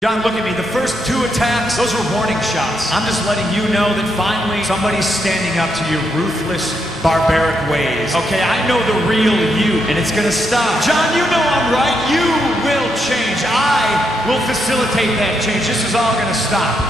John, look at me. The first two attacks, those were warning shots. I'm just letting you know that finally somebody's standing up to your ruthless, barbaric ways. Okay, I know the real you, and it's gonna stop. John, you know I'm right. You will change. I will facilitate that change. This is all gonna stop.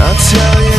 I'll tell you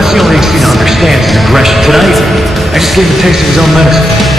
Well, that's the only thing Cena understands is aggression. Tonight, I just gave him a taste of his own medicine.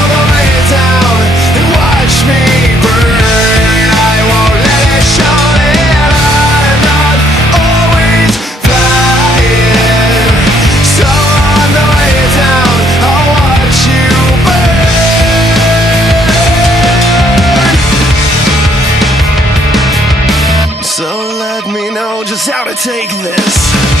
So let me know just how to take this.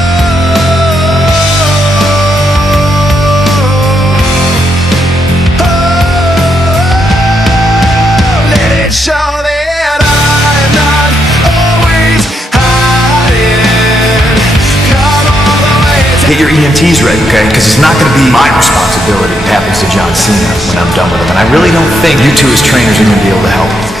Get your EMTs ready, okay? Because it's not going to be my responsibility it happens to John Cena when I'm done with him. And I really don't think you two as trainers are going to be able to help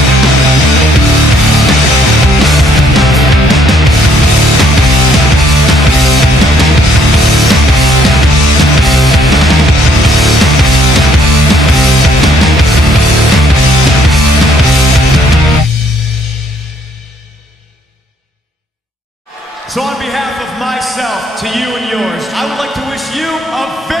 myself to you and yours, I would like to wish you a very